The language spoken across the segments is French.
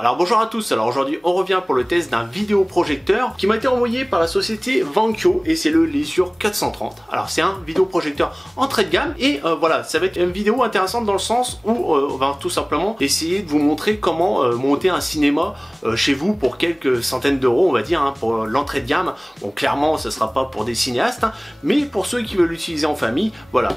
Alors bonjour à tous, alors aujourd'hui on revient pour le test d'un vidéoprojecteur qui m'a été envoyé par la société Vankyo et c'est le Leisure 430. Alors c'est un vidéoprojecteur entrée de gamme et euh, voilà, ça va être une vidéo intéressante dans le sens où euh, on va tout simplement essayer de vous montrer comment euh, monter un cinéma chez vous pour quelques centaines d'euros on va dire, hein, pour l'entrée de gamme. Bon clairement ce sera pas pour des cinéastes, hein, mais pour ceux qui veulent l'utiliser en famille, voilà,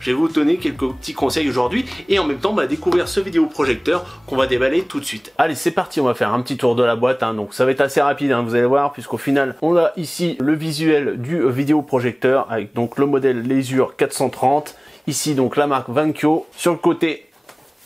je vais vous donner quelques petits conseils aujourd'hui. Et en même temps bah, découvrir ce vidéoprojecteur qu'on va déballer tout de suite. Allez c'est parti. On va faire un petit tour de la boîte, hein. donc ça va être assez rapide, vous allez voir, puisqu'au final, on a ici le visuel du vidéoprojecteur avec donc le modèle Leisure 430, ici donc la marque Vankyo, sur le côté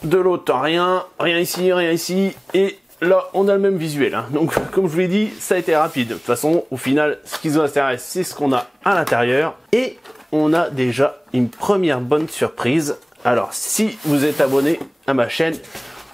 de l'autre rien, rien ici, rien ici, et là on a le même visuel, hein. donc comme je vous l'ai dit, ça a été rapide, de toute façon, au final, ce qui nous intéresse, c'est ce qu'on a à l'intérieur, et on a déjà une première bonne surprise, alors si vous êtes abonné à ma chaîne,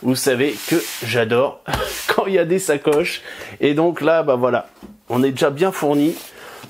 vous savez que j'adore quand il y a des sacoches. Et donc là, bah voilà, on est déjà bien fourni.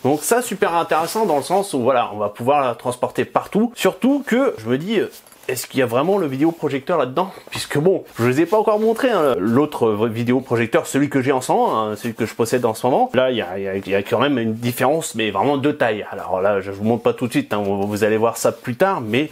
Donc ça, super intéressant dans le sens où voilà, on va pouvoir la transporter partout. Surtout que je me dis, est-ce qu'il y a vraiment le vidéoprojecteur là-dedans? Puisque bon, je ne les ai pas encore montré, hein, l'autre vidéoprojecteur, celui que j'ai en ce hein, celui que je possède en ce moment. Là, il y a, quand même une différence, mais vraiment de taille. Alors là, je vous montre pas tout de suite, hein, vous allez voir ça plus tard, mais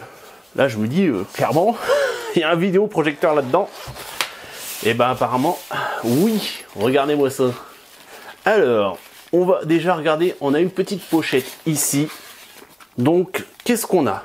là, je me dis, euh, clairement, il y a un vidéoprojecteur là-dedans. Et eh ben apparemment, oui, regardez-moi ça. Alors, on va déjà regarder, on a une petite pochette ici. Donc, qu'est-ce qu'on a?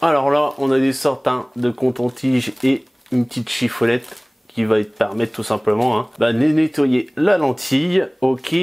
Alors là, on a des sortes de coton-tige et une petite chiffonnette qui va te permettre tout simplement hein, bah, de nettoyer la lentille. Ok.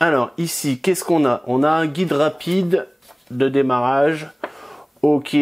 Alors ici, qu'est-ce qu'on a? On a un guide rapide de démarrage. Ok.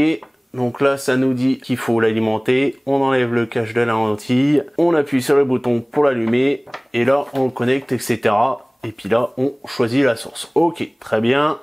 Donc là, ça nous dit qu'il faut l'alimenter. On enlève le cache de la lentille. On appuie sur le bouton pour l'allumer. Et là, on connecte, etc. Et puis là, on choisit la source. Ok, très bien.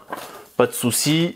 Pas de souci.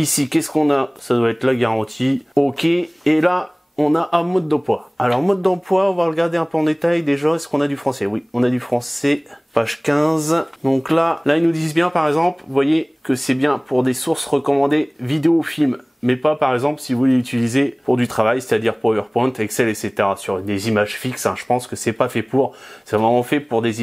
Ici, qu'est-ce qu'on a? Ça doit être la garantie. Ok. Et là, on a un mode d'emploi. Alors, mode d'emploi, on va regarder un peu en détail déjà. Est-ce qu'on a du français? Oui, on a du français. Page 15. Donc là, là, ils nous disent bien, par exemple, vous voyez que c'est bien pour des sources recommandées vidéo, film, mais pas par exemple si vous l'utilisez pour du travail, c'est-à-dire PowerPoint, Excel, etc. Sur des images fixes, hein. je pense que c'est pas fait pour. C'est vraiment fait pour des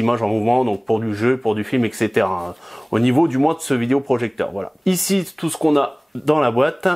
images en mouvement, donc pour du jeu, pour du film, etc. Hein. Au niveau du moins de ce vidéoprojecteur, voilà. Ici, tout ce qu'on a dans la boîte.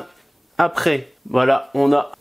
Après, voilà, on a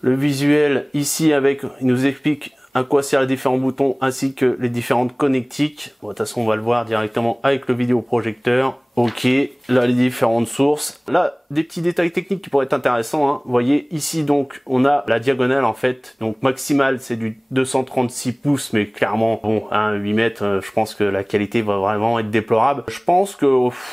le visuel ici avec, il nous explique à quoi servent les différents boutons ainsi que les différentes connectiques. de toute façon, on va le voir directement avec le vidéoprojecteur. Ok, là les différentes sources. Là, des petits détails techniques qui pourraient être intéressants. Hein. Vous voyez, ici donc, on a la diagonale en fait. Donc maximale, c'est du 236 pouces, mais clairement, bon, à 8 mètres, euh, je pense que la qualité va vraiment être déplorable. Je pense que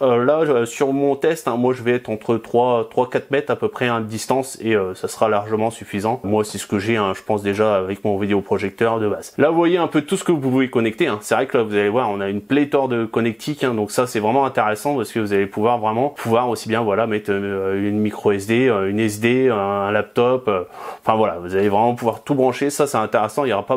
euh, là, sur mon test, hein, moi je vais être entre 3, 3 4 mètres à peu près hein, de distance et euh, ça sera largement suffisant. Moi, c'est ce que j'ai, hein, je pense déjà avec mon vidéoprojecteur de base. Là, vous voyez un peu tout ce que vous pouvez connecter. C'est vrai que là, vous allez voir, on a une pléthore de connectiques. donc ça, c'est vraiment intéressant parce que vous allez pouvoir vraiment pouvoir aussi bien voilà mettre euh, une micro SD, euh, une SD, un laptop. Euh, enfin voilà, vous allez vraiment pouvoir tout brancher. Ça, c'est intéressant. Il n'y aura pas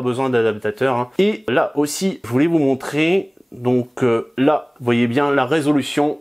besoin d'adaptateur. Hein. Et là aussi, je voulais vous montrer. Donc là, voyez bien la résolution.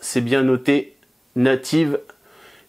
C'est bien noté native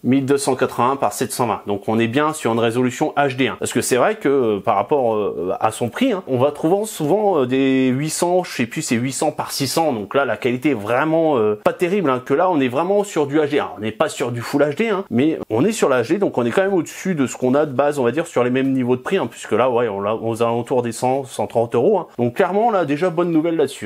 1280 par 720. Donc on est bien sur une résolution HD1. Parce que c'est vrai que euh, par rapport euh, à son prix, hein, on va trouver souvent euh, des 800, je sais plus, c'est 800 par 600. Donc là, la qualité est vraiment pas terrible. Hein, que là, on est vraiment sur du HD. on n'est pas sur du Full HD, hein, mais on est sur la HD. Donc on est quand même au-dessus de ce qu'on a de base, on va dire, sur les mêmes niveaux de prix. puisque là, ouais, on l'a aux alentours des 100, 130 euros. Donc clairement, là, déjà bonne nouvelle là-dessus.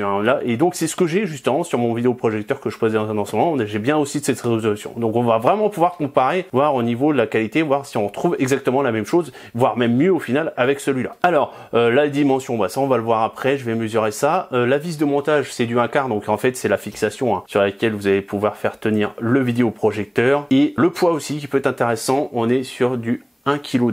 là, et donc c'est ce que j'ai justement sur mon vidéoprojecteur que je posais en ce moment. J'ai bien aussi de cette résolution. Donc on va vraiment pouvoir pareil, voir au niveau de la qualité, voir si on retrouve exactement la même chose, voire même mieux au final avec celui-là. Alors, euh, la dimension, bah, ça on va le voir après, je vais mesurer ça. Euh, la vis de montage, c'est du 1 quart, donc en fait c'est la fixation hein, sur laquelle vous allez pouvoir faire tenir le vidéoprojecteur. Et le poids aussi qui peut être intéressant, on est sur du 1,2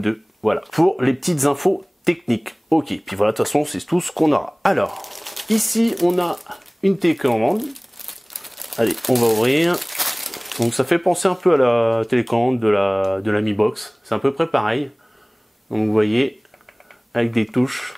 kg. Voilà, pour les petites infos techniques. Ok, puis voilà, de toute façon, c'est tout ce qu'on aura. Alors, ici, on a une télécommande. Allez, on va ouvrir. Donc ça fait penser un peu à la télécommande de la, Mi Box. C'est à peu près pareil. Donc vous voyez, avec des touches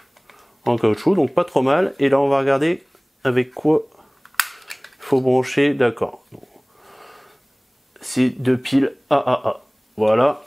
en caoutchouc, donc pas trop mal. Et là on va regarder avec quoi il faut brancher. D'accord. C'est deux piles AAA. Voilà.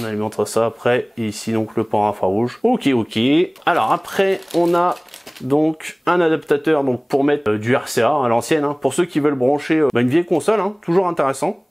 on alimente ça après. Et ici, donc, le port infrarouge. Ok, ok. Alors, après, on a donc un adaptateur donc pour mettre euh, du RCA à l'ancienne. Hein. pour ceux qui veulent brancher euh, bah, une vieille console, hein, toujours intéressant.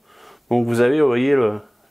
Donc, vous avez, vous voyez,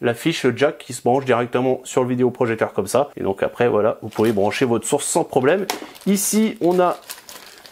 la fiche jack qui se branche directement sur le vidéoprojecteur comme ça. Et donc après, voilà, vous pouvez brancher votre source sans problème. Ici, on a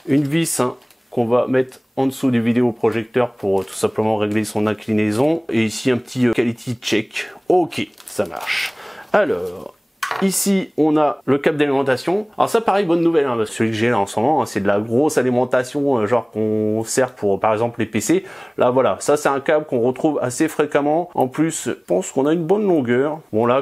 une vis hein, qu'on va mettre en dessous du vidéoprojecteur pour euh, tout simplement régler son inclinaison. Et ici, un petit quality check. Ok, ça marche. Alors, Ici, on a le câble d'alimentation. Alors ça, pareil, bonne nouvelle, hein, celui que j'ai là en ce moment, hein, c'est de la grosse alimentation, euh, genre qu'on sert pour, par exemple, les PC. Là, voilà, ça c'est un câble qu'on retrouve assez fréquemment. En plus, je pense qu'on a une bonne longueur. Bon là,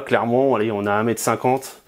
clairement, allez, on a 1m50.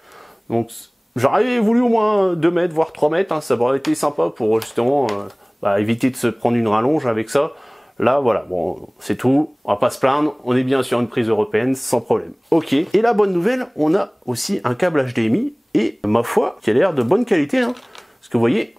Donc, j'aurais voulu au moins 2 mètres, voire 3 mètres. Hein, ça aurait été sympa pour justement euh, bah, éviter de se prendre une rallonge avec ça. Là, voilà, bon, c'est tout. On va pas se plaindre. On est bien sur une prise européenne sans problème. Ok. Et la bonne nouvelle, on a aussi un câble HDMI et, ma foi, qui a l'air de bonne qualité. Hein. Parce que vous voyez,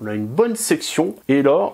on a une bonne section. Et là,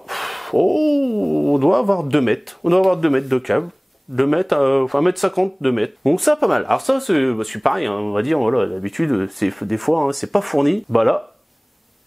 oh, on doit avoir 2 mètres. On doit avoir 2 mètres de câble. 2 mètres, euh, enfin 1 mètre 50, 2 mètres. Donc ça, pas mal. Alors ça, c'est bah, pareil, hein, on va dire, voilà, d'habitude, des fois, hein, c'est pas fourni. Bah là,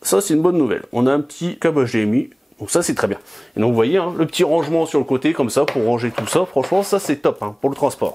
ça, c'est une bonne nouvelle. On a un petit câble HDMI donc ça c'est très bien. Et donc vous voyez, hein, le petit rangement sur le côté comme ça pour ranger tout ça, franchement ça c'est top hein, pour le transport.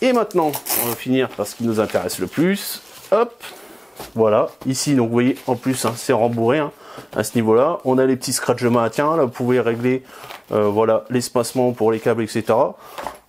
Et maintenant, on va finir par ce qui nous intéresse le plus. Hop, voilà. Ici, donc vous voyez, en plus hein, c'est rembourré à ce niveau-là. On a les petits scratch de maintien, là vous pouvez régler euh, voilà l'espacement pour les câbles, etc.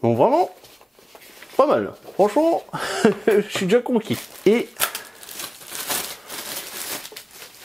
Donc vraiment, pas mal. Franchement, je suis déjà conquis. Et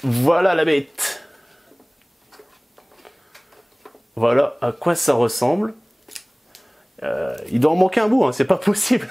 voilà la bête. Voilà à quoi ça ressemble. Euh, il doit en manquer un bout, hein, c'est pas possible.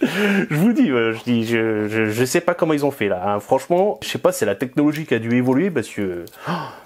je vous dis, je dis, je, sais pas comment ils ont fait là. Hein. Franchement, je sais pas, c'est la technologie qui a dû évoluer parce que,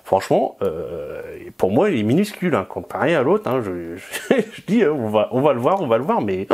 franchement, euh, pour moi, il est minuscule hein, comparé à l'autre. je, dis, on va, le voir, on va le voir, mais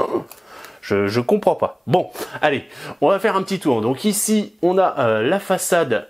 je, je comprends pas. Bon, allez, on va faire un petit tour. Donc ici, on a euh, la façade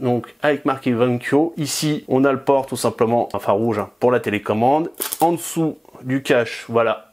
donc avec marqué Vankyo. Ici, on a le port tout simplement infrarouge hein, pour la télécommande. En dessous du cache, voilà,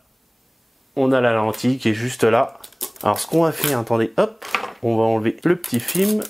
on a la lentille qui est juste là. Alors ce qu'on va faire, attendez, hop, on va enlever le petit film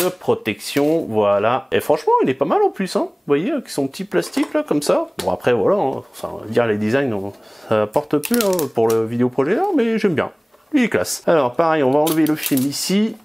de protection, voilà. Et franchement, il est pas mal en plus, hein. Vous voyez, avec son petit plastique là, comme ça. Bon après, voilà, hein, ça dire les designs, ça apporte plus hein, pour le vidéoprojecteur, mais j'aime bien. Il est classe. Alors pareil, on va enlever le film ici.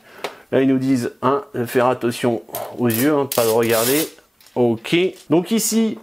Là, ils nous disent, hein, de faire attention aux yeux, hein, pas de regarder. Ok. Donc ici,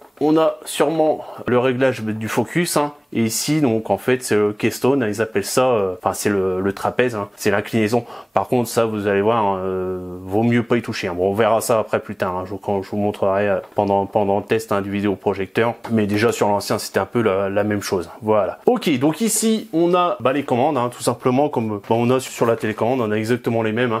on a sûrement le réglage du focus. Hein. Et ici, donc en fait, c'est le keystone, ils appellent ça, euh, enfin c'est le, trapèze, hein. c'est l'inclinaison. Par contre, ça, vous allez voir, euh, vaut mieux pas y toucher. Hein. Bon, on verra ça après plus tard, quand je vous montrerai euh, pendant pendant le test du vidéoprojecteur. Mais déjà sur l'ancien, c'était un peu la, même chose. Voilà. Ok, donc ici, on a bah, les commandes, tout simplement comme bah, on a sur la télécommande, on a exactement les mêmes.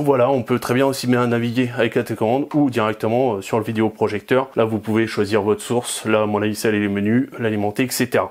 Voilà, on peut très bien aussi bien naviguer avec la télécommande ou directement sur le vidéoprojecteur. Là, vous pouvez choisir votre source. Là, mon avis, c'est les menus, l'alimenter, etc.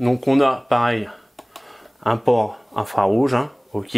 donc on a pareil un port infrarouge, hein, ok.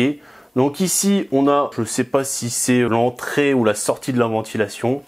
Donc ici on a, je ne sais pas si c'est l'entrée ou la sortie de la ventilation.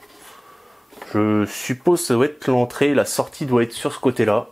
Je suppose que ça doit être l'entrée, la sortie doit être sur ce côté-là.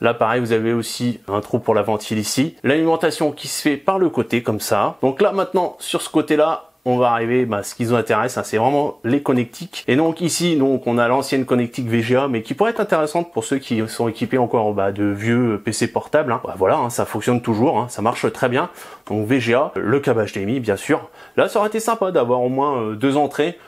Là, pareil, vous avez aussi un trou pour la ventile ici. L'alimentation qui se fait par le côté, comme ça. Donc là, maintenant, sur ce côté-là, on va arriver, bah, ce qui nous intéresse, hein, c'est vraiment les connectiques. Et donc ici, donc on a l'ancienne connectique VGA, mais qui pourrait être intéressante pour ceux qui sont équipés encore bah, de vieux PC portables. Hein. Bah, voilà, hein, ça fonctionne toujours, ça marche très bien. Donc VGA, le câble HDMI, bien sûr. Là, ça aurait été sympa d'avoir au moins euh, deux entrées.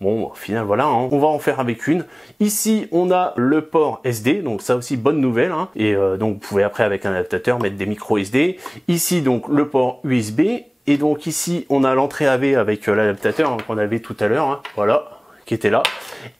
Bon, au final, voilà, on va en faire avec une. Ici, on a le port SD, donc ça aussi, bonne nouvelle. Et euh, donc, vous pouvez après, avec un adaptateur, mettre des micros SD. Ici, donc, le port USB et donc ici, on a l'entrée AV avec euh, l'adaptateur hein, qu'on avait tout à l'heure, hein, voilà, qui était là.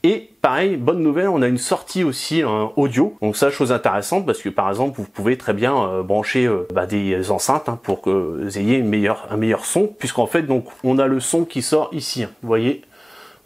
Et pareil, bonne nouvelle, on a une sortie aussi hein, audio. Donc ça, chose intéressante parce que par exemple, vous pouvez très bien euh, brancher euh, bah, des enceintes pour que vous ayez un meilleur son, puisqu'en fait, donc on a le son qui sort ici. vous voyez,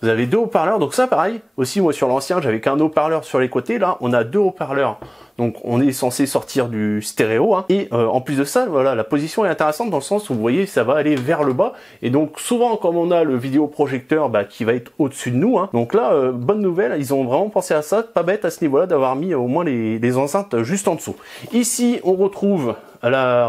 vous avez deux haut-parleurs. Donc ça, pareil, aussi moi sur l'ancien, j'avais qu'un haut-parleur sur les côtés. Là, on a deux haut-parleurs Donc on est censé sortir du stéréo. Hein. Et euh, en plus de ça, voilà, la position est intéressante dans le sens où vous voyez, ça va aller vers le bas. Et donc souvent, comme on a le vidéoprojecteur bah, qui va être au-dessus de nous, hein. donc là, euh, bonne nouvelle, ils ont vraiment pensé à ça. Pas bête à ce niveau-là d'avoir mis au moins les, les, enceintes juste en dessous. Ici, on retrouve la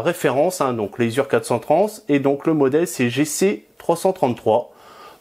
référence, hein, donc les UR 430, et donc le modèle c'est GC 333.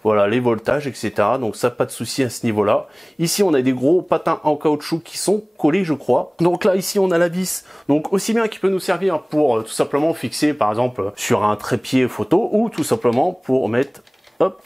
Voilà, les voltages, etc. Donc ça, pas de souci à ce niveau-là. Ici, on a des gros patins en caoutchouc qui sont collés, je crois. Donc là, ici, on a la vis. Donc aussi bien qui peut nous servir pour euh, tout simplement fixer, par exemple, sur un trépied photo, ou tout simplement pour mettre, hop,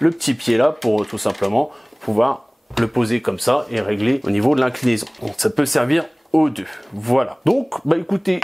le petit pied là, pour tout simplement pouvoir le poser comme ça et régler au niveau de l'inclinaison. Donc ça peut servir aux deux. Voilà. Donc, bah écoutez,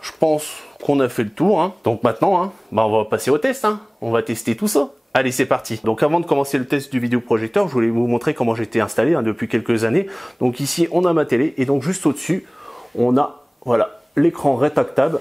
je pense qu'on a fait le tour. Hein. Donc maintenant, hein, bah on va passer au test. Hein. On va tester tout ça. Allez, c'est parti. Donc avant de commencer le test du vidéoprojecteur, je voulais vous montrer comment j'étais installé hein, depuis quelques années. Donc ici, on a ma télé et donc juste au-dessus, on a voilà l'écran rétractable.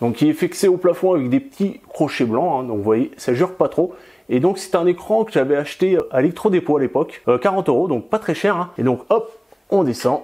Donc qui est fixé au plafond avec des petits crochets blancs. Hein. donc vous voyez, ça jure pas trop. Et donc c'est un écran que j'avais acheté à l'électro-dépôt à l'époque, 40 euh, euros, donc pas très cher. Hein. Et donc hop, on descend.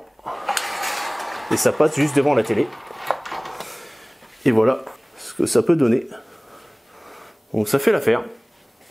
Et ça passe juste devant la télé. Et voilà ce que ça peut donner. Donc ça fait l'affaire.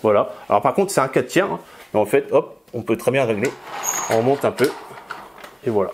Voilà. Alors par contre, c'est un 4 tiers. Hein. Mais en fait, hop, on peut très bien régler. On monte un peu. Et voilà.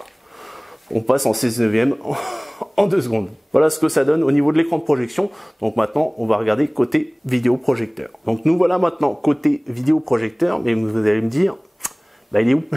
On passe en 16 neuvième en 2 secondes. Voilà ce que ça donne au niveau de l'écran de projection. Donc maintenant, on va regarder côté vidéo projecteur. Donc nous voilà maintenant côté vidéo projecteur. Mais vous allez me dire, bah il est où?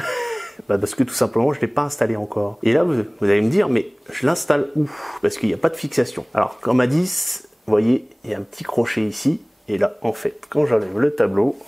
Bah Parce que tout simplement, je ne l'ai pas installé encore. Et là, vous, allez me dire, mais je l'installe où? Parce qu'il n'y a pas de fixation. Alors, comme à 10, vous voyez, il y a un petit crochet ici. Et là, en fait, quand j'enlève le tableau,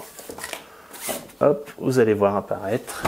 hop, vous allez voir apparaître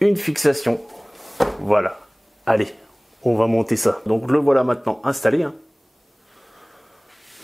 une fixation. Voilà. Allez, on va monter ça. Donc le voilà maintenant installé. Hein.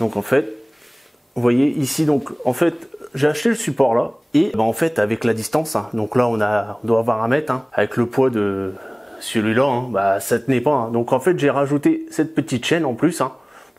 Donc en fait, vous voyez ici, donc en fait, j'ai acheté le support là. Et ben, en fait, avec la distance, hein, donc là on, a, doit avoir un mètre, hein, avec le poids de celui-là, bah ça tenait pas. Donc en fait, j'ai rajouté cette petite chaîne en plus.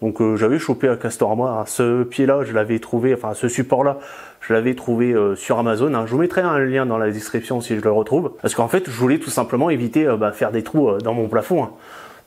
Donc euh, j'avais chopé à Castorama, ce pied-là, je l'avais trouvé, enfin ce support-là, je l'avais trouvé euh, sur Amazon. Hein. Je vous mettrai un lien dans la description si je le retrouve. Parce qu'en fait, je voulais tout simplement éviter euh, bah, faire des trous dans mon plafond. Hein.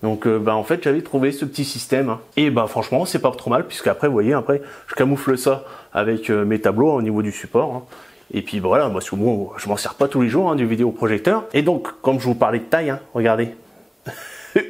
Donc bah, en fait, j'avais trouvé ce petit système. Hein. Et bah franchement, c'est pas trop mal, puisque après, vous voyez, après, je camoufle ça avec mes tableaux au niveau du support. Et puis voilà, moi, bon, je m'en sers pas tous les jours du vidéoprojecteur. Et donc, comme je vous parlais de taille, regardez.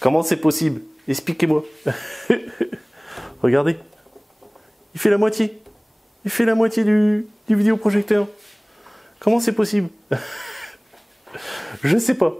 Comment c'est possible? Expliquez-moi. Regardez. Il fait la moitié. Il fait la moitié du, du vidéoprojecteur. Comment c'est possible Je sais pas.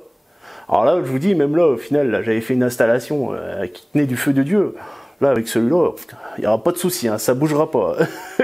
Alors là, je vous dis, même là, au final, j'avais fait une installation euh, qui tenait du feu de Dieu. Là, avec celui-là, il n'y aura pas de souci, hein, ça bougera pas.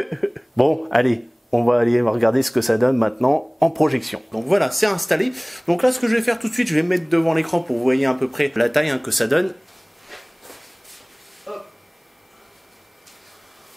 bon, allez, on va aller regarder ce que ça donne maintenant en projection. Donc voilà, c'est installé. Donc là, ce que je vais faire tout de suite, je vais mettre devant l'écran pour vous voyez à peu près la taille hein, que ça donne.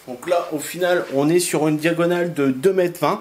Donc là, au final, on est sur une diagonale de 2m20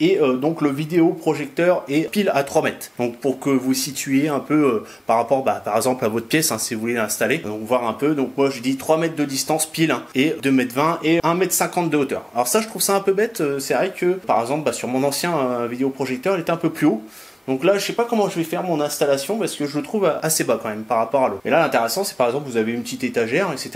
et euh, donc le vidéoprojecteur est pile à 3 mètres. Donc pour que vous situiez un peu euh, par rapport bah, par exemple à votre pièce hein, si vous voulez l'installer, donc voir un peu. Donc moi je dis 3 mètres de distance pile et 2 mètres 20 et 1 mètre 50 de hauteur. Alors ça je trouve ça un peu bête, euh, c'est vrai que par exemple bah, sur mon ancien vidéoprojecteur il était un peu plus haut. Donc là, je sais pas comment je vais faire mon installation parce que je le trouve assez bas quand même par rapport à l'autre. Et là, l'intéressant, c'est par exemple, vous avez une petite étagère, etc.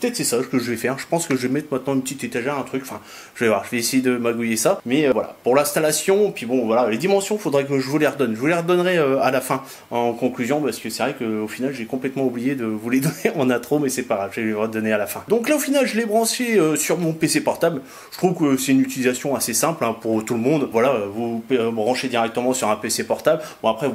Peut-être c'est ça que je vais faire. Je pense que je vais mettre maintenant une petite étagère, un truc. Enfin, je vais voir. Je vais essayer de magouiller ça. Mais euh, voilà, pour l'installation, puis bon, voilà, les dimensions, faudrait que je vous les redonne. Je vous les redonnerai euh, à la fin en conclusion parce que c'est vrai qu'au final, j'ai complètement oublié de vous les donner en intro, mais c'est pas grave, je vais les redonner à la fin. Donc là, au final, je l'ai branché euh, sur mon PC portable. Je trouve que c'est une utilisation assez simple hein, pour tout le monde. Voilà, vous branchez directement sur un PC portable. Bon après, vous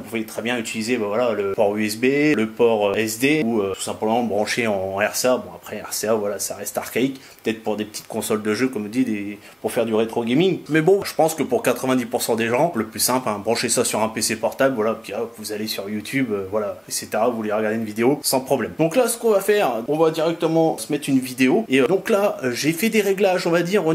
pouvez très bien utiliser bah, voilà, le port USB, le port euh, SD ou euh, tout simplement brancher en RCA. Bon après RCA, voilà, ça reste archaïque. Peut-être pour des petites consoles de jeux, comme dit, des... pour faire du rétro gaming. Mais bon, je pense que pour 90% des gens, le plus simple, hein, branchez ça sur un PC portable, voilà, puis vous allez sur YouTube, euh, voilà, etc. Vous voulez regarder une vidéo sans problème. Donc là, ce qu'on va faire, on va directement se mettre une vidéo. Et donc là, j'ai fait des réglages, on va dire, au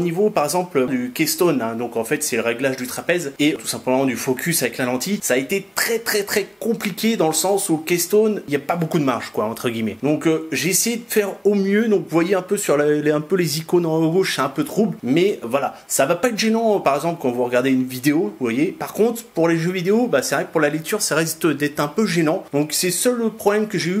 niveau, par exemple, du keystone. Hein. donc en fait, c'est le réglage du trapèze et tout simplement du focus avec la lentille. Ça a été très très très compliqué dans le sens où Keystone, il n'y a pas beaucoup de marge, quoi, entre guillemets. Donc euh, j'ai essayé de faire au mieux, donc vous voyez un peu sur les, un peu les icônes en haut gauche, c'est un peu trouble, mais voilà, ça va pas être gênant, par exemple, quand vous regardez une vidéo, vous voyez. Par contre, pour les jeux vidéo, bah, c'est vrai que pour la lecture, ça risque d'être un peu gênant. Donc c'est seul problème que j'ai eu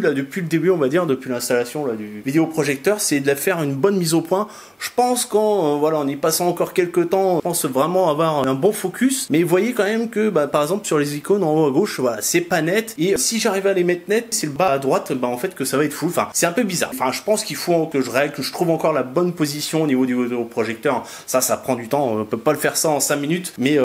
là depuis le début, on va dire, depuis l'installation du vidéoprojecteur, c'est de faire une bonne mise au point. Je pense qu'en euh, voilà, en y passant encore quelques temps, on pense vraiment avoir un bon focus. Mais vous voyez quand même que, bah, par exemple, sur les icônes en haut à gauche, voilà, c'est pas net. Et si j'arrive à les mettre net, c'est le bas à droite, bah, en fait, que ça va être fou. Enfin, c'est un peu bizarre. Enfin, je pense qu'il faut que je règle, que je trouve encore la bonne position au niveau du projecteur. Ça, ça prend du temps. On peut pas le faire ça en 5 minutes. Mais euh, je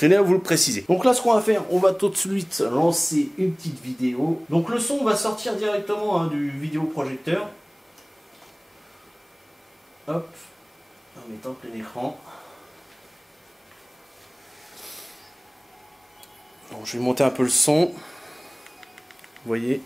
tenais à vous le préciser. Donc là, ce qu'on va faire, on va tout de suite lancer une petite vidéo. Donc le son va sortir directement hein, du vidéoprojecteur. Hop en mettant plein écran. Je vais monter un peu le son. Vous voyez.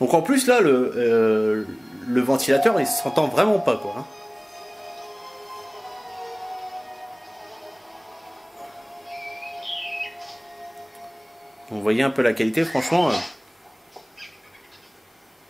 Donc en plus là, le, euh, ventilateur, il s'entend vraiment pas quoi. Hein. Vous voyez un peu la qualité, franchement. Euh,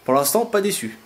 pour l'instant, pas déçu.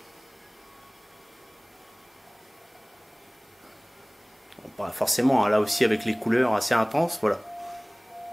forcément, hein, là aussi avec les couleurs assez intenses, voilà.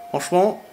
Franchement,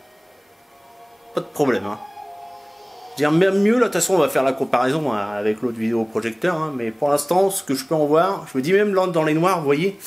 pas de problème. Hein. dire même mieux, là, de toute façon, on va faire la comparaison hein, avec l'autre vidéo projecteur, hein, mais pour l'instant, ce que je peux en voir, je me dis même là, dans les noirs, vous voyez,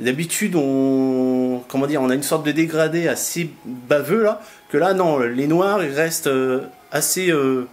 d'habitude, on, comment dire, on a une sorte de dégradé assez baveux, là, que là, non, les noirs, ils restent euh, assez, euh,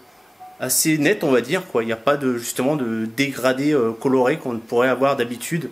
assez nets, on va dire, quoi. Il n'y a pas de, justement, de dégradé euh, coloré qu'on pourrait avoir d'habitude.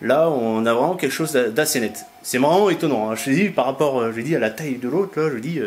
Là, on a vraiment quelque chose d'assez net. C'est vraiment étonnant. Hein. Je dis par rapport, euh, je dis à la taille de l'autre, là, je dis,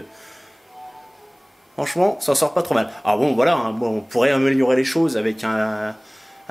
franchement, ça sort pas trop mal. Alors bon, voilà, hein, on pourrait améliorer les choses avec un,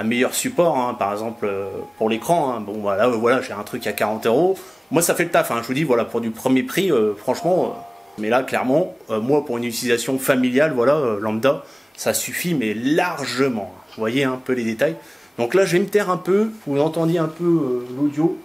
meilleur support, hein, par exemple euh, pour l'écran. Bon, voilà, voilà, j'ai un truc à 40 euros. Moi, ça fait le taf. Je vous dis, voilà, pour du premier prix, franchement. mais là, clairement, moi, pour une utilisation familiale, voilà, lambda, ça suffit, mais largement. Vous voyez un peu les détails. Donc là, je vais me taire un peu, vous entendiez un peu euh, l'audio.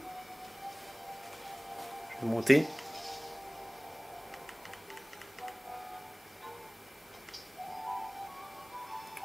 Je vais monter.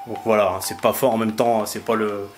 Donc voilà, hein, c'est pas fort en même temps, c'est pas le,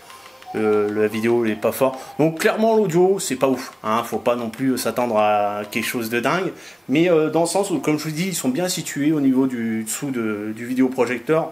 la vidéo n'est pas fort. Donc clairement l'audio c'est pas ouf, hein, faut pas non plus s'attendre à quelque chose de dingue, mais euh, dans le sens où comme je vous dis ils sont bien situés au niveau du dessous du vidéoprojecteur.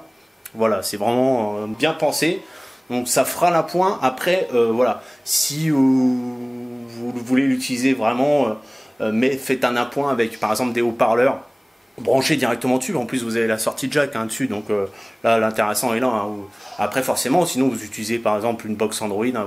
Voilà, c'est vraiment euh, bien pensé. Donc ça fera la point. Après, euh, voilà, si vous voulez l'utiliser vraiment, mais faites un appoint avec par exemple des haut-parleurs branchés directement dessus. En plus, vous avez la sortie jack hein, dessus, donc euh, là l'intéressant est là. Hein. Après, forcément, sinon vous utilisez par exemple une box Android, hein,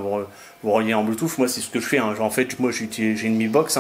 vous, reliez en Bluetooth. Moi, c'est ce que je fais. En fait, moi j'ai une Mi Box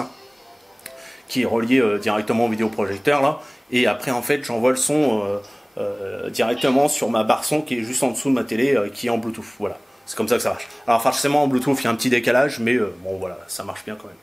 qui est reliée directement au vidéoprojecteur là, et après en fait j'envoie le son euh, directement sur ma barre son qui est juste en dessous de ma télé euh, qui est en Bluetooth. Voilà, c'est comme ça que ça marche. Alors forcément en Bluetooth il y a un petit décalage, mais euh, bon voilà, ça marche bien quand même.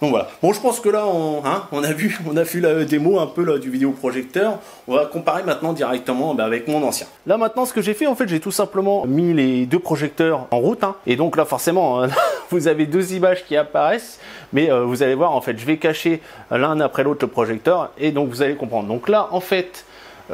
Donc voilà. Bon, je pense que là, on, hein, on a vu, on a vu la démo un peu du vidéoprojecteur. On va comparer maintenant directement bah, avec mon ancien. Là maintenant, ce que j'ai fait, en fait, j'ai tout simplement mis les deux projecteurs en route. Hein. et donc là, forcément, hein, vous avez deux images qui apparaissent, mais vous allez voir, en fait, je vais cacher l'un après l'autre le projecteur, et donc vous allez comprendre. Donc là, en fait,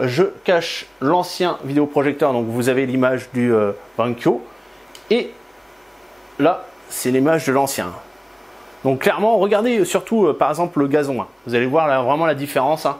je cache l'ancien vidéoprojecteur, donc vous avez l'image du euh, et là, c'est l'image de l'ancien. Donc clairement, regardez surtout euh, par exemple le gazon, hein. vous allez voir là, vraiment la différence. Hein.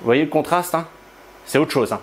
Vous voyez le contraste hein. C'est autre chose.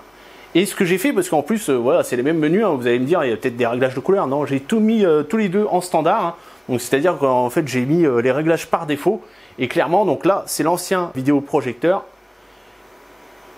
Et ce que j'ai fait, parce qu'en plus, euh, voilà, c'est les mêmes menus, vous allez me dire, il y a peut-être des réglages de couleur. Non, j'ai tout mis euh, tous les deux en standard. Donc c'est-à-dire qu'en fait, j'ai mis les réglages par défaut. Et clairement, donc là, c'est l'ancien vidéoprojecteur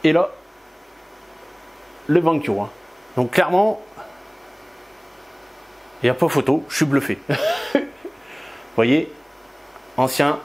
et là, le. Hein. Donc clairement, il n'y a pas photo, je suis bluffé. Voyez, ancien,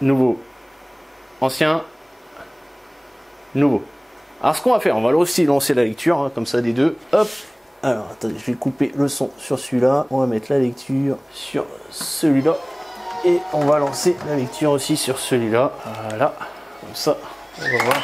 nouveau, ancien, nouveau. Alors ce qu'on va faire, on va aussi lancer la lecture, hein, comme ça des deux. Hop Alors attendez, je vais couper le son sur celui-là. On va mettre la lecture sur celui-là. Et on va lancer la lecture aussi sur celui-là. Voilà, comme ça. On va voir.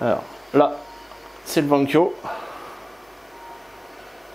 Alors, là, c'est le Vankyo.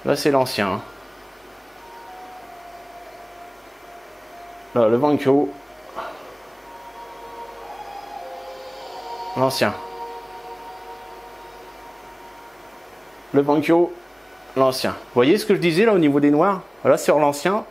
Là, c'est l'ancien. Là, le Vankyo. l'ancien. Le Banquio, l'ancien. Vous voyez ce que je disais là au niveau des noirs? Voilà, sur l'ancien,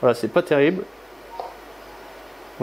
voilà, c'est pas terrible. Vous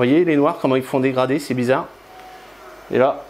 voyez les noirs, comment ils font dégrader, c'est bizarre. Et là,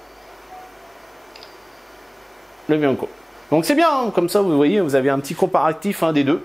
le Bianco. Donc c'est bien, hein, comme ça vous voyez, vous avez un petit comparatif hein, des deux.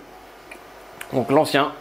Donc l'ancien,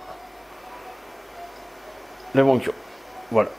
le Bianco. Voilà.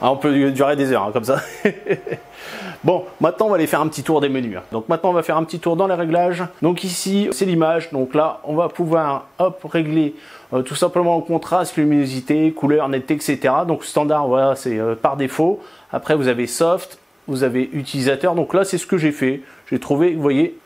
Ah, on peut durer des heures, hein, comme ça. bon, maintenant on va aller faire un petit tour des menus. Donc maintenant on va faire un petit tour dans les réglages. Donc ici c'est l'image. Donc là on va pouvoir hop régler euh, tout simplement le contraste, luminosité, couleur, netteté, etc. Donc standard, voilà, c'est euh, par défaut. Après vous avez soft, vous avez utilisateur. Donc là c'est ce que j'ai fait. J'ai trouvé, vous voyez,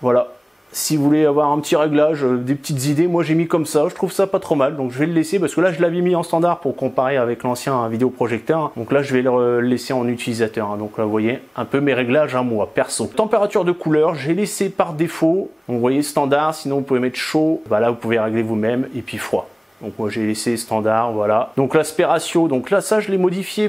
voilà, si vous voulez avoir un petit réglage, euh, des petites idées, moi j'ai mis comme ça, je trouve ça pas trop mal, donc je vais le laisser parce que là je l'avais mis en standard pour comparer avec l'ancien vidéoprojecteur, donc là je vais le laisser en utilisateur, hein. donc là vous voyez un peu mes réglages à moi, perso. Température de couleur, j'ai laissé par défaut, donc vous voyez standard, sinon vous pouvez mettre chaud, voilà vous pouvez régler vous-même, et puis froid. Donc moi j'ai laissé standard, voilà. Donc l'aspect donc là ça je l'ai modifié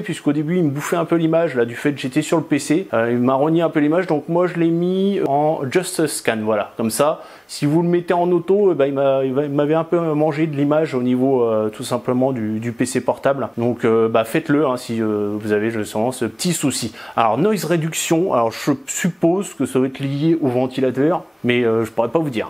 puisqu'au début il me bouffait un peu l'image là du fait que j'étais sur le PC. Euh, il m'a renié un peu l'image donc moi je l'ai mis en just scan, voilà. Comme ça, si vous le mettez en auto, eh il m'avait un peu mangé de l'image au niveau euh, tout simplement du, PC portable. Donc euh, bah, faites-le hein, si vous avez justement ce petit souci. Alors noise réduction, alors je suppose que ça va être lié au ventilateur mais euh, je pourrais pas vous dire.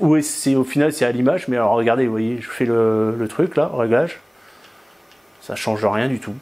Ou c'est au final c'est à l'image, mais alors regardez, vous voyez, je fais le, truc là, réglage, ça change rien du tout.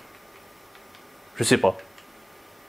Je sais pas.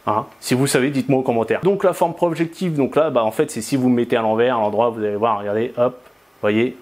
Hein? Si vous savez, dites-moi en commentaire. Donc la forme projective, donc là, bah, en fait, c'est si vous mettez à l'envers, à l'endroit, vous allez voir, regardez, hop, voyez.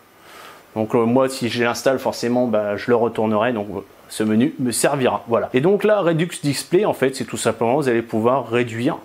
Donc euh, moi, si je l'installe, forcément, bah, je le retournerai, donc ce menu me servira. Voilà. Et donc là, Redux Display, en fait, c'est tout simplement, vous allez pouvoir réduire,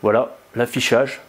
voilà, l'affichage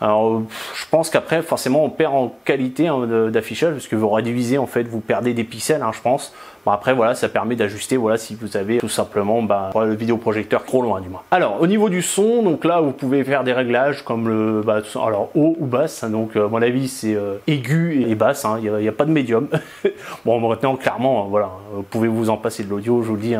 alors, je pense qu'après, forcément, on perd en qualité hein, d'affichage parce que vous réduisez, en fait, vous perdez des pixels, hein, je pense. Bon, après, voilà, ça permet d'ajuster, voilà, si vous avez tout simplement bah, le vidéoprojecteur trop loin, du moins. Alors, au niveau du son, donc là, vous pouvez faire des réglages comme le, bah, alors haut ou basse. Hein, donc, à mon avis, c'est euh, aigu et basse. Il n'y a, pas de médium. bon, maintenant, clairement, voilà, vous pouvez vous en passer de l'audio, je vous le dis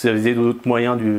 si vous avez d'autres moyens du,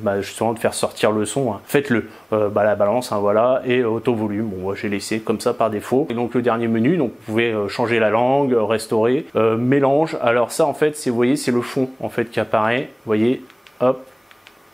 bah, justement de faire sortir le son, hein. faites-le. Euh, bah, la balance, hein, voilà, et auto volume. Bon, moi j'ai laissé comme ça par défaut. Et donc le dernier menu, donc vous pouvez euh, changer la langue, restaurer, euh, mélange. Alors ça en fait, c'est vous voyez, c'est le fond en fait qui apparaît. Vous voyez, hop,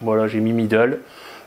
voilà, j'ai mis middle.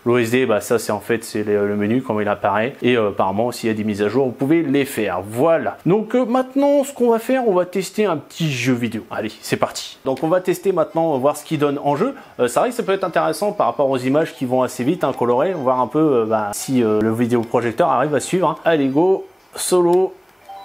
L'OSD, bah ça c'est en fait c'est le, menu comme il apparaît. Et euh, apparemment s'il y a des mises à jour, vous pouvez les faire. Voilà. Donc euh, maintenant ce qu'on va faire, on va tester un petit jeu vidéo. Allez, c'est parti. Donc on va tester maintenant, voir ce qu'il donne en jeu. Euh, c'est vrai que ça peut être intéressant par rapport aux images qui vont assez vite, hein, colorées, voir un peu bah, si le vidéoprojecteur arrive à suivre. Hein. Allez go, solo,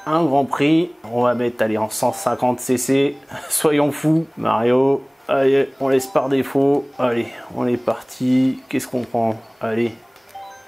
un grand prix. On va mettre allez en 150 cc. Soyons fous. Mario, Allez, on laisse par défaut. Allez, on est parti. Qu'est-ce qu'on prend? Allez,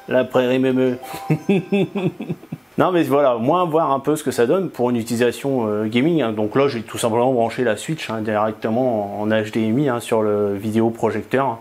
la prairie mémeux. non mais voilà, moins voir un peu ce que ça donne pour une utilisation euh, gaming. Hein. Donc là, j'ai tout simplement branché la Switch hein, directement en HDMI hein, sur le vidéoprojecteur.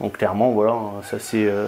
Donc clairement, voilà, ça s'est euh,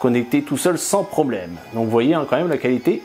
connecté tout seul sans problème. Donc vous voyez quand même la qualité,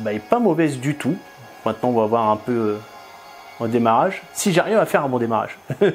ben, est pas mauvaise du tout. Maintenant, on va voir un peu euh, démarrage, si j'arrive à faire un bon démarrage.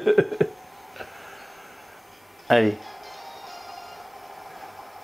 Allez.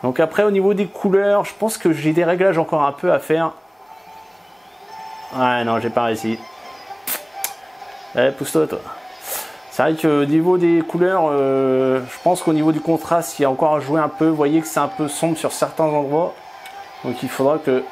Donc après au niveau des couleurs, je pense que j'ai des réglages encore un peu à faire. Ouais non j'ai pas réussi. Allez pousse-toi toi. C'est vrai que au niveau des couleurs, euh, je pense qu'au niveau du contraste, il y a encore à jouer un peu. Vous voyez que c'est un peu sombre sur certains endroits. Donc il faudra que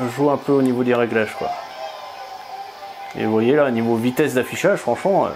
je joue un peu au niveau des réglages quoi. Et vous voyez là, niveau vitesse d'affichage, franchement, euh,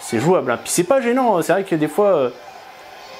c'est jouable. Hein. Puis c'est pas gênant, hein. c'est vrai que des fois, euh,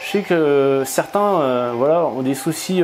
je sais que certains euh, voilà, ont des soucis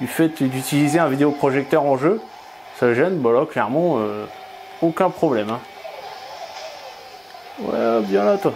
du fait d'utiliser un vidéoprojecteur en jeu. Ça gêne, bah clairement, aucun problème. Hein. Ouais, bien là, toi.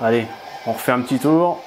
Allez, on refait un petit tour.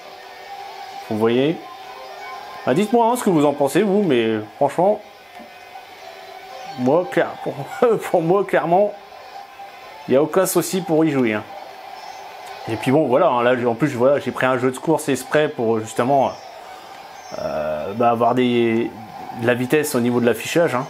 Vous voyez. Bah, dites-moi ce que vous en pensez, vous, mais franchement, moi, clair, pour, moi, clairement, il n'y a aucun souci pour y jouer. Hein. Et puis bon, voilà, hein, là, en plus, voilà, j'ai pris un jeu de course exprès pour justement euh, bah, avoir des, de la vitesse au niveau de l'affichage. Hein.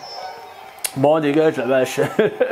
Bon, dégage la vache.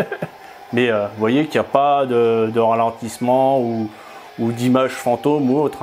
Mais euh, vous voyez qu'il n'y a pas de, ralentissement ou, ou d'images fantômes ou autre.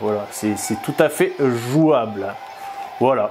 Voilà, c'est tout à fait jouable. Voilà.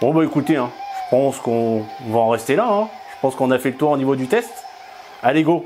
Bon bah écoutez, je pense qu'on va en rester là. Pense qu'on a fait le tour au niveau du test. Allez go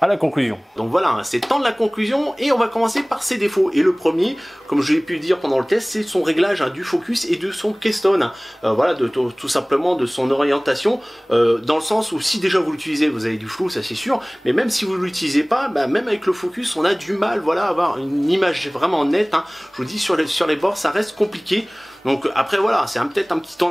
à la conclusion. Donc voilà, hein, c'est temps de la conclusion et on va commencer par ses défauts. Et le premier, comme je l'ai pu dire pendant le test, c'est son réglage hein, du focus et de son keystone. Euh, voilà, de, tout simplement de son orientation, euh, dans le sens où si déjà vous l'utilisez, vous avez du flou, ça c'est sûr, mais même si vous ne l'utilisez pas, bah, même avec le focus, on a du mal voilà, à avoir une image vraiment nette. Hein. Je vous dis, sur les, sur les bords, ça reste compliqué. Donc après voilà, c'est peut-être un petit temps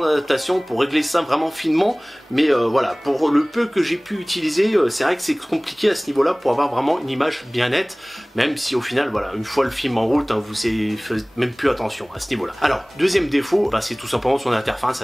d'adaptation pour régler ça vraiment finement, mais euh, voilà, pour le peu que j'ai pu utiliser, euh, c'est vrai que c'est compliqué à ce niveau-là pour avoir vraiment une image bien nette, même si au final, voilà, une fois le film en route, hein, vous faites même plus attention à ce niveau-là. Alors, deuxième défaut, bah, c'est tout simplement son interface,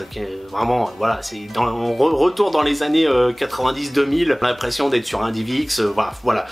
vraiment, voilà, c'est dans on retour dans les années 90-2000, euh, l'impression d'être sur un DivX, voilà, voilà.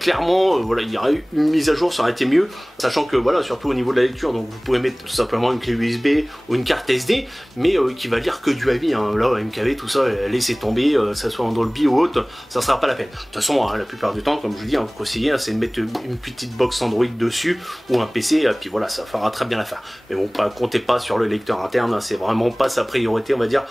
clairement, voilà, il y aurait eu une mise à jour, ça aurait été mieux, sachant que voilà, surtout au niveau de la lecture, donc vous pouvez mettre tout simplement une clé USB ou une carte SD, mais euh, qui va lire que du AVI. Hein. Là, MKV, tout ça, laissez tomber, euh, ça soit en Dolby ou autre, ça sera pas la peine. De toute façon, hein, la plupart du temps, comme je vous dis, hein, vous conseillez, c'est de mettre une petite box Android dessus ou un PC, et puis voilà, ça fera très bien l'affaire. Mais bon, pas, comptez pas sur le lecteur interne, c'est vraiment pas sa priorité, on va dire,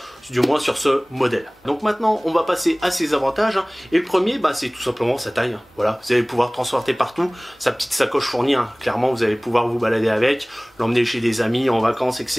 du moins sur ce modèle. Donc maintenant, on va passer à ses avantages. Et le premier, bah, c'est tout simplement sa taille. Voilà, vous allez pouvoir transporter partout, sa petite sacoche fournie, clairement, vous allez pouvoir vous balader avec, l'emmener chez des amis, en vacances, etc.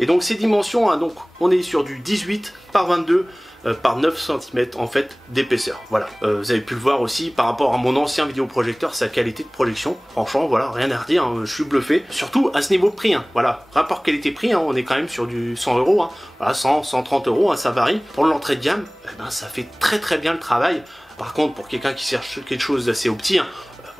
Et donc ces dimensions, hein, donc on est sur du 18 par 22 euh, par 9 cm en fait d'épaisseur. Voilà, euh, vous avez pu le voir aussi par rapport à mon ancien vidéoprojecteur, sa qualité de projection. Franchement, voilà, rien à redire, hein, je suis bluffé. Surtout à ce niveau de prix, hein. voilà, rapport qualité-prix, on est quand même sur du 100 euros, voilà, 100, 130 euros, ça varie. Pour l'entrée de gamme, eh ben, ça fait très très bien le travail. Par contre, pour quelqu'un qui cherche quelque chose d'assez optique,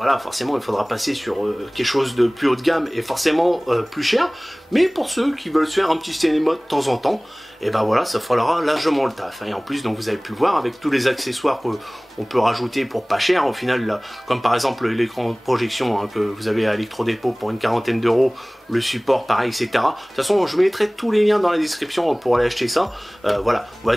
voilà, forcément, il faudra passer sur euh, quelque chose de plus haut de gamme et forcément euh, plus cher. Mais pour ceux qui veulent se faire un petit cinéma de temps en temps, et ben voilà, ça fera largement le taf. Et en plus, donc vous avez pu le voir avec tous les accessoires qu'on peut rajouter pour pas cher. Au final, comme par exemple l'écran de projection hein, que vous avez à Electrodépôt pour une quarantaine d'euros, le support pareil, etc. De toute façon, je mettrai tous les liens dans la description pour aller acheter ça. Euh, voilà, on va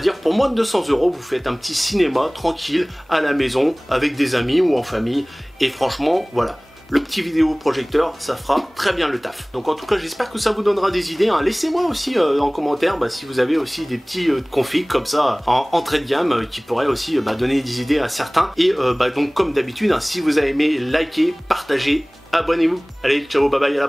dire pour moins de 200 euros, vous faites un petit cinéma tranquille à la maison avec des amis ou en famille. Et franchement, voilà, le petit vidéo projecteur, ça fera très bien le taf. Donc en tout cas, j'espère que ça vous donnera des idées. Hein. Laissez-moi aussi euh, en commentaire bah, si vous avez aussi des petits euh, configs comme ça en entrée de gamme euh, qui pourraient aussi bah, donner des idées à certains. Et bah, donc comme d'habitude, hein, si vous avez aimé, likez, partagez, abonnez-vous. Allez, ciao, bye bye, à la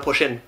prochaine.